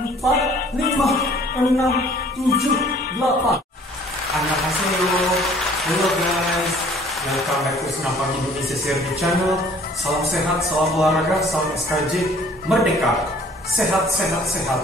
empat, lima, enam, tujuh, delapan. Annyeonghaseyo. Hello guys. Welcome back to Senapang Indonesia CRD Channel. Salam sehat, salam olahraga, salam SKJ. Merdeka. Sehat, sehat, sehat.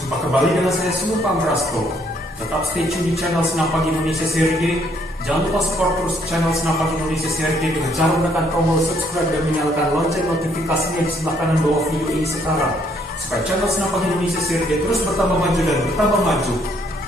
Jumpa kembali dengan saya Sunu Pamrasto. Tetap stay tune di channel Senapang Indonesia CRD. Jangan lupa support terus channel Senapang Indonesia CRD dengan cara menekan tombol subscribe dan menyalakan lonceng notifikasinya di sebelah kanan bawah video ini sekarang. Supaya channel Senapang Indonesia CRD terus bertambah maju dan bertambah maju.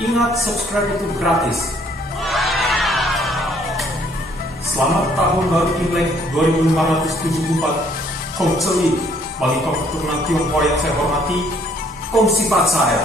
Ingat subscribe itu gratis. Selamat tahun baru Imlek 2574 Kong Celi Bagi kaum keturunan Tionghoa yang saya hormati Kong sifat saya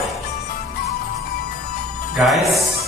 Guys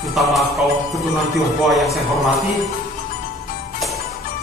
Terutama kaum keturunan Tionghoa yang saya hormati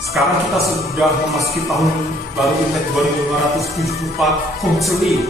Sekarang kita sudah memasuki tahun baru Imlek 2574 Kong Celi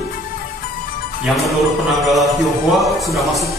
Yang menurut penanggalan Tionghoa sudah masuk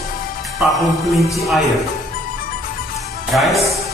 tahun kelinci air. Guys,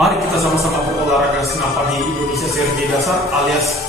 Mari kita sama-sama berolahraga senam pagi Indonesia CRD dasar alias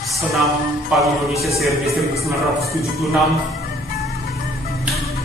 senam pagi Indonesia CRD 1976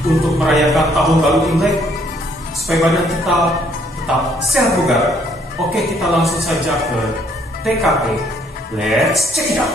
untuk merayakan tahun baru Imlek. Supaya badan kita tetap sehat bugar. Oke, kita langsung saja ke TKP. Let's check it out.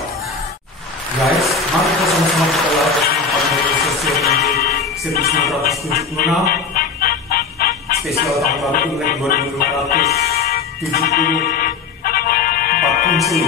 Guys, mari kita sama-sama senam pagi Indonesia CRD 1976 spesial tahun baru Imlek 2574 kunci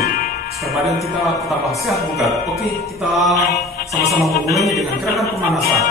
supaya badan kita tambah sehat bugar. Oke, kita sama-sama memulainya dengan gerakan pemanasan.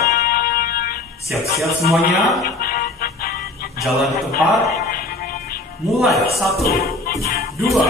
Siap-siap semuanya. Jalan di tempat. Mulai satu, dua,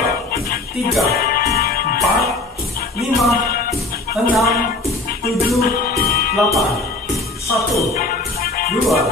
tiga, empat, lima, enam, tujuh, delapan, satu, dua,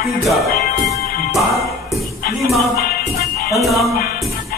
tiga, empat, lima, enam,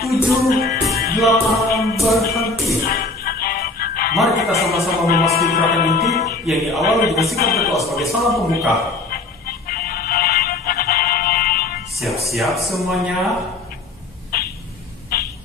tujuh, delapan, berhenti. Mari kita sama-sama memasuki gerakan inti yang diawali dengan sikap ketua sebagai salam pembuka. Siap-siap semuanya.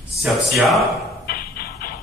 Siap-siap.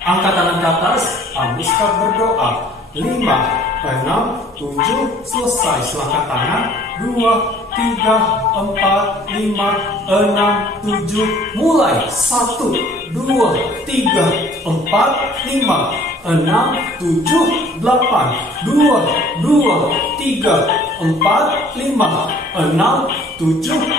Angkat tangan ke atas, ambuskan berdoa. Lima, enam, tujuh, selesai. Selangkah tangan. Dua, tiga, empat, lima, enam, tujuh, mulai. Satu, dua, tiga, empat, lima, enam, tujuh, delapan, dua, dua, tiga, empat, lima, enam, tujuh,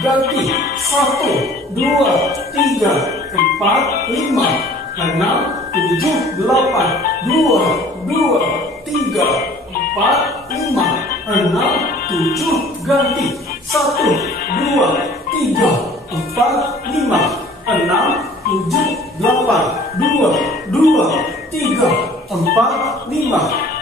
ganti. Satu, dua, tiga, empat, lima, enam, tujuh, delapan, dua, dua, tiga, empat, lima, enam, tujuh, ganti. Satu, dua, tiga, empat, lima, enam, tujuh, delapan, dua, dua, tiga, empat, lima,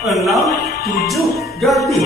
enam, tujuh, ganti.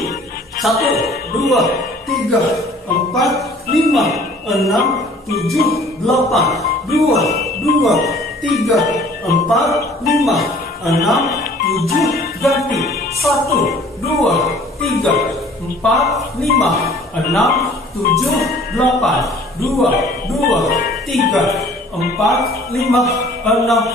Satu, dua, tiga, empat, lima, enam, tujuh, delapan, dua, dua, tiga, empat, lima, enam, tujuh, ganti. Satu, dua, tiga, empat, lima, enam, tujuh, delapan, dua, dua, tiga, empat, lima, enam,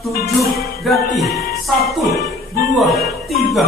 tujuh, ganti. Satu, dua, tiga,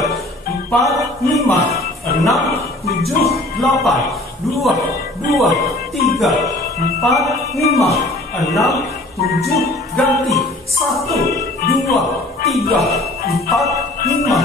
empat, lima, enam, tujuh, delapan, dua, dua, tiga, empat, lima, enam, tujuh, ganti. Satu, dua, tiga, empat, lima,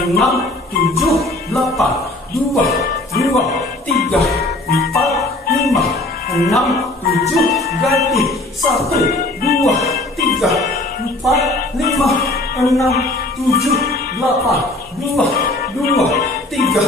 enam, tujuh, delapan, dua, dua, tiga, empat, lima, enam, tujuh, ganti. Satu, dua, tiga, empat, lima, enam, tujuh, delapan, dua, dua, tiga,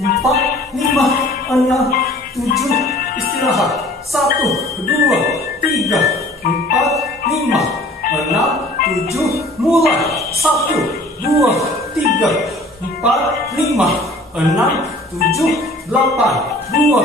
empat, lima, enam, tujuh, istirahat. Satu, dua, tiga, empat, lima, enam, tujuh, mulai. Satu, dua, tiga, empat, lima, enam, tujuh, delapan, dua,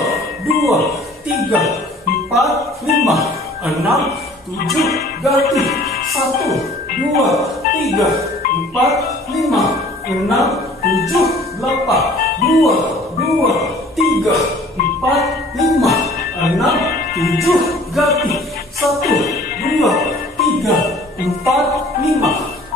dua, tiga, empat, lima, enam, tujuh, ganti. Satu, dua, tiga, empat, lima, enam, tujuh, delapan, dua, dua, tiga, empat, lima, enam, tujuh, ganti. Satu, dua, tiga, empat, lima,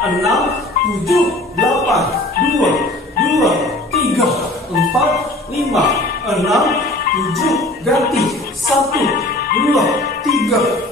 enam, tujuh, delapan, dua, dua, tiga, empat, lima, enam, tujuh, ganti, satu, dua, tiga,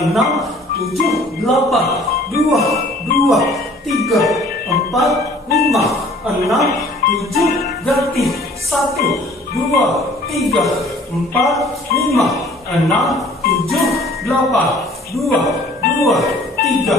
enam, tujuh, delapan, dua, dua, tiga, empat, lima, enam, tujuh, ganti, satu, dua, tiga, empat, lima, enam, tujuh, delapan, dua, dua, tiga,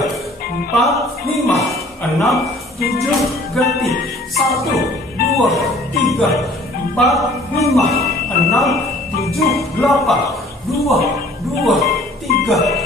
empat, lima, enam, tujuh, ganti, satu, dua, tiga, empat, lima, enam, tujuh, delapan, dua, dua, tiga,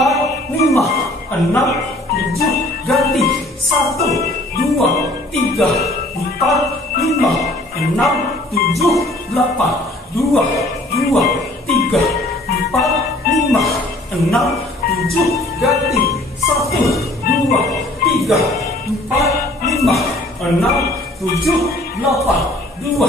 empat, lima, enam, tujuh, ganti, satu, dua, tiga, empat, lima, enam, tujuh, delapan, dua, dua, tiga, empat, lima, enam, tujuh, ganti, satu, dua, tiga, empat, lima, enam, tujuh, delapan, dua,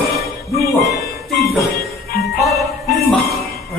dua, tiga, empat, lima,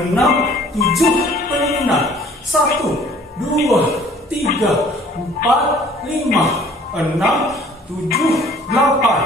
enam, tujuh, penurunan, satu, dua, tiga, empat, lima, enam, tujuh, delapan,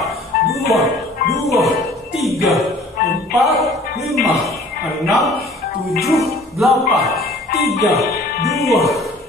dua, dua, tiga, empat, lima, enam, tujuh, delapan, tiga, dua,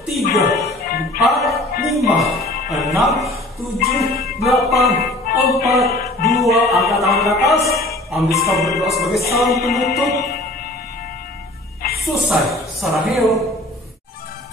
tiga, empat, lima, enam, tujuh, delapan, empat, dua, angkat tangan ke atas, ambil berdoa sebagai salam penutup. Selesai, Saraheo.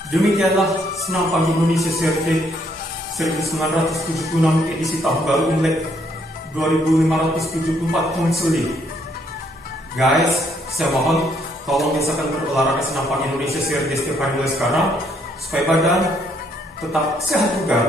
Demikianlah Senam Pagi Indonesia CRT 1976 edisi tahun baru Imlek 2574 konseli. Guys, saya mohon tolong biasakan berolahraga senam pagi Indonesia CRT setiap hari mulai sekarang supaya badan tetap sehat juga.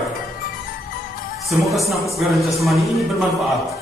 Semoga senam kesegaran jasmani ini bermanfaat.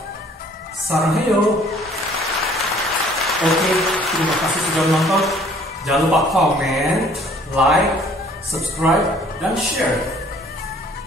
Saraheo. Oke, terima kasih sudah menonton. Jangan lupa komen, like, subscribe, dan share.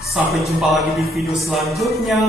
Sampai jumpa lagi di video selanjutnya.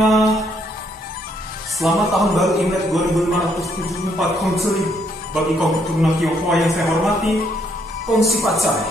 Selamat tahun baru Imlek 2574 Konseli bagi kaum keturunan Tionghoa yang saya hormati, Kongsi Pacai.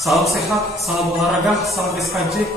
Salam sehat, salam olahraga, salam SKJ,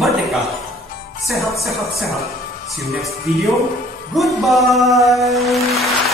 merdeka. Sehat, sehat, sehat. See you next video. Goodbye.